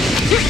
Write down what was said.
っ